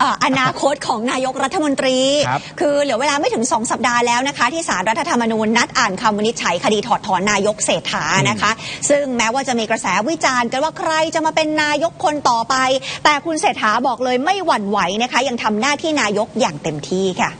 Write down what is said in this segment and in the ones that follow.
เอ่ออนาคตของนายกรัฐมนตรี ครับคือเหลือเวลาไม่ถึง 2 สัปดาห์แล้วนะคะ ที่สารรัฐธรรมนูญนัดอ่านคำวินิจฉัยคดีถอดถอนนายกเศรษฐานะคะ ซึ่งแม้ว่าจะมีกระแสวิจารณ์กันว่าใครจะมาเป็นนายกคนต่อไป แต่คุณเศรษฐาบอกเลยไม่หวั่นไหวนะคะ ยังทำหน้าที่นายกอย่างเต็มที่ค่ะ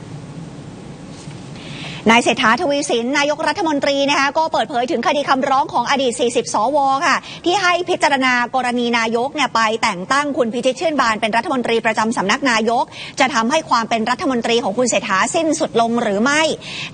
นายเศรษฐาทวีสินนายกรัฐมนตรีนะคะก็เปิดเผยถึงคดีคำร้องของอดีต 40 สวค่ะ ที่ให้พิจารณากรณีนายกเนี่ยไปแต่งตั้งคุณพิชิตชื่นบานเป็นรัฐมนตรีประจำสำนักนายก จะทำให้ความเป็นรัฐมนตรีของคุณเศรษฐาสิ้นสุดลงหรือไม่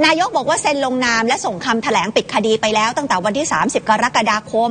นายกบอกว่าเซ็นลงนาม และส่งคำแถลงปิดคดีไปแล้ว ตั้งแต่วันที่ 30 กรกฎาคม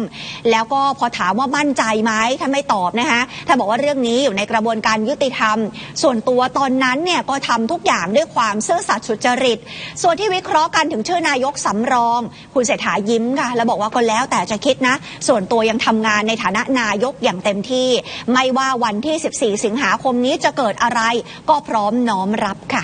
แล้วก็พอถามว่ามั่นใจไหมท่านไม่ตอบนะคะท่านบอกว่าเรื่องนี้อยู่ในกระบวนการยุติธรรม ส่วนตัวตอนนั้นเนี่ยก็ทำทุกอย่างด้วยความซื่อสัตย์สุจริต ส่วนที่วิเคราะห์กันถึงชื่อนายกสำรอง คุณเศรษฐายิ้มค่ะ แล้วบอกว่าก็แล้วแต่จะคิดนะ ส่วนตัวยังทำงานในฐานะนายกอย่างเต็มที่ ไม่ว่าวันที่ 14 สิงหาคมนี้จะเกิดอะไร ก็พร้อมน้อมรับค่ะ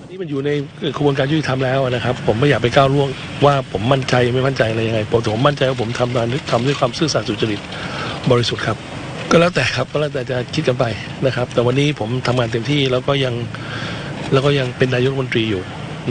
อันนี้มันอยู่ในกระบวนการยุติธรรมแล้วนะครับ ผมไม่อยากไปก้าวล่วงว่าผมมั่นใจไม่มั่นใจอะไรยังไงผมผมมั่นใจว่าผมทำงานทำด้วยความซื่อสัตย์สุจริตบริสุทธิ์ครับ ก็แล้วแต่ครับก็แล้วแต่จะคิดกันไปนะครับ แต่วันนี้ผมทำงานเต็มที่แล้วก็ยังแล้วก็ยังเป็นนายกรัฐมนตรีอยู่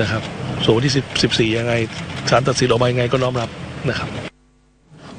นะครับส่วนวันที่10 14 ยังไงศาลตัดสินออกมายังไงก็น้อมรับนะครับ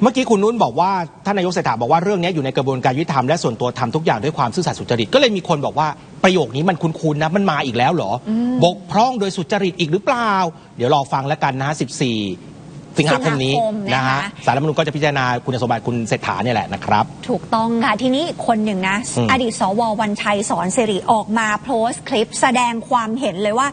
เมื่อกี้คุณนุ่นบอกว่าท่านนายกเศรษฐาบอกว่าเรื่องนี้อยู่ในกระบวนการยุติธรรมและส่วนตัวทำทุกอย่างด้วยความซื่อสัตย์สุจริตก็เลยมีคนบอกว่าประโยคนี้มันคุ้นๆนะมันมาอีกแล้วเหรออบกพร่องโดยสุจริตอีกหรือเปล่า เดี๋ยวรอฟังแล้วกันนะฮะ14 สิงหาคมนี้สิงหาคมนะคะนะฮะสารรัฐธรรมนูญก็จะพิจารณาคุณสมบัติคุณเศรษฐาเนี่ยแหละนะครับ ถูกต้องค่ะ ทีนี้อีกคนหนึ่งนะอืมอดีตสววันชัยสอนสิริออกมาโพสต์คลิป แสดงความเห็นเลยว่า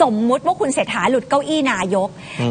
สมมุติว่าคุณเศรษฐาหลุดเก้าอี้นายก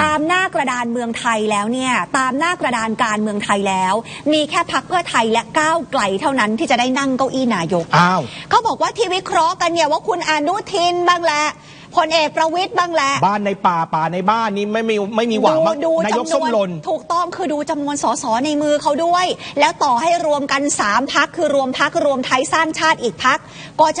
ตามหน้ากระดานเมืองไทยแล้วเนี่ยตามหน้ากระดานการเมืองไทยแล้ว มีแค่พักเพื่อไทยและก้าวไกลเท่านั้นที่จะได้นั่งเก้าอี้นายกอ้าวเขาบอกว่าที่วิเคราะห์กันเนี่ยว่าคุณอนุทินบ้างแหละ พลเอกประวิตยบ้างแหละ บ้านในป่าป่าในบ้านนี่ไม่มีไม่มีหวังว่าดูนายกจำนส้มวนหล่นถูกต้องคือดูจำนวนสสในมือเขาด้วย แล้วต่อให้รวมกัน3พักคือรวมพักรวมไทยสร้างชาติอีกพัก ก็จ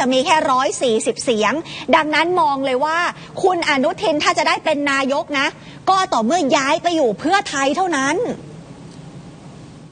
ะมีแค่ร้อยสี่สิบเสียง ดังนั้นมองเลยว่า คุณอนุทินถ้าจะได้เป็นนายกนะ ก็ต่อเมื่อย้ายไปอยู่เพื่อไทยเท่านั้น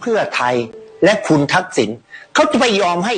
เพื่อไทยและคุณทักษิณเขาจะไปยอมให้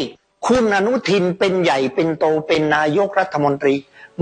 คุณอนุทินเป็นใหญ่เป็นโตเป็นนายกรัฐมนตรี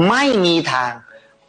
ไม่มีทาง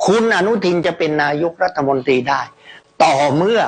คุณอนุทินจะเป็นนายกรัฐมนตรีได้ ต่อเมื่อ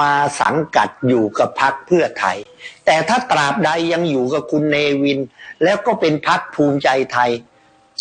มาสังกัดอยู่กับพักเพื่อไทย แต่ถ้าตราบใดยังอยู่กับคุณเนวิน แล้วก็เป็นพักภูมิใจไทย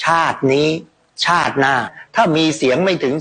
ชาตินี้ชาติหน้า ถ้ามีเสียงไม่ถึง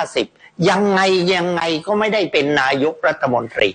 250 ยังไงยังไงก็ไม่ได้เป็นนายกรัฐมนตรี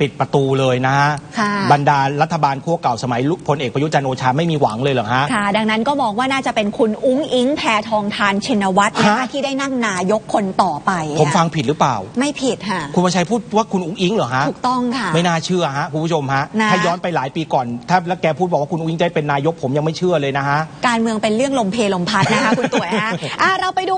ปิดประตูเลยนะฮะค่ะบรรดารัฐบาลขั้วเก่าสมัยลุพลเอกประยุทธ์จันทร์โอชาไม่มีหวังเลยเหรอฮะ ค่ะ ดังนั้นก็มองว่าน่าจะเป็นคุณอุ้งอิงแพทองทานชินวัตรนะคะฮะ ที่ได้นั่งนายกคนต่อไปผมค่ะฟังผิดหรือเปล่า ไม่ผิดค่ะ คุณวันชัยพูดว่าคุณอุ้งอิงเหรอฮะ ถูกต้องค่ะ ไม่น่าเชื่อฮะคุณผู้ชมฮะ นะ ถ้าย้อนไปหลายปีก่อน ถ้าแล้วแกพูดบอกว่าคุณอุ้งอิงได้เป็นนายกผมยังไม่เชื่อเลยนะฮะ การเมืองเป็นเรื่องลมเพลลมพัดนะคะ คุณตุ๋ยฮะอะเราไปดู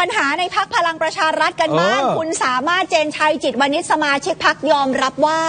ปัญหาในพักพลังประชารัฐกันบ้าง เออ คุณสามารถเจนชัยจิตวณิชสมาชิกพักยอมรับว่า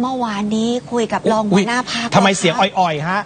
เมื่อวานนี้คุยกับรองหัวหน้าพักทำไมเสียงอ่อยๆฮะ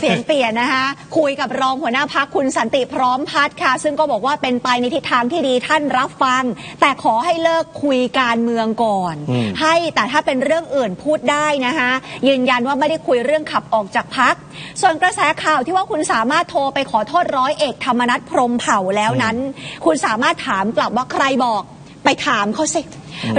เสียงเปลี่ยนนะคะ คุยกับรองหัวหน้าพักคุณสันติพร้อมพัฒน์ค่ะ ซึ่งก็บอกว่าเป็นไปในทิศทางที่ดีท่านรับฟัง แต่ขอให้เลิกคุยการเมืองก่อนอืมให้แต่ถ้าเป็นเรื่องอื่นพูดได้นะคะยืนยันว่าไม่ได้คุยเรื่องขับออกจากพัก ส่วนกระแสข่าวที่ว่าคุณสามารถโทรไปขอโทษร้อยเอกธรรมนัฐพรหมเผ่าแล้วนั้น คุณสามารถถามกลับว่าใครบอกไปถามเขาสิ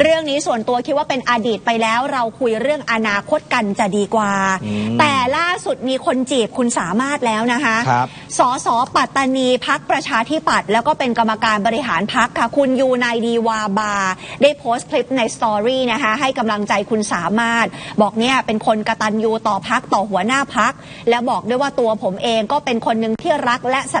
เรื่องนี้ส่วนตัวคิดว่าเป็นอดีตไปแล้ว เราคุยเรื่องอนาคตกันจะดีกว่าอืมแต่ล่าสุดมีคนจีบคุณสามารถแล้วนะคะครับสสปัตตานีพักประชาธิปัตย์แล้วก็เป็นกรรมการบริหารพักค่ะคุณยูนายดีวาบา ได้โพสต์คลิปในสตอรี่นะคะให้กำลังใจคุณสามารถ บอกเนี่ยเป็นคนกตัญญูต่อพักต่อหัวหน้าพัก แล้วบอกด้วยว่าตัวผมเองก็เป็นคนหนึ่งที่รักและศรั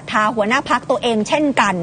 ทธาหัวหน้าพักตัวเองเช่นกัน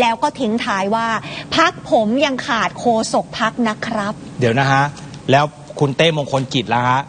แล้วก็ทิ้งท้ายว่าพักผมยังขาดโคศกพักนะครับ เดี๋ยวนะฮะ แล้วคุณเต้มงคลกิจละฮะ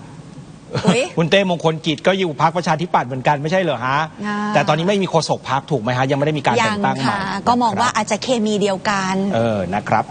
อุ๊ย คุณเต้มงคลกิจก็อยู่พักประชาธิปัตย์เหมือนกันไม่ใช่เหรอฮะ อ่า แต่ตอนนี้ไม่มีโฆษกพักถูกไหมฮะ ยังไม่ได้มีการยัแต่งตั้งใหม่ค่ะ ก็มองว่าอาจจะเคมีเดียวกัน เออนะครับ